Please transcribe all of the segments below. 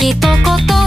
一言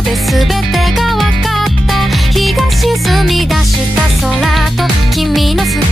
で全てが分かった。日が沈み出した空と君の姿。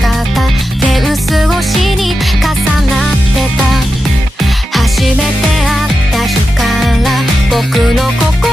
レンス越しに重なってた。初めて会った日から僕の心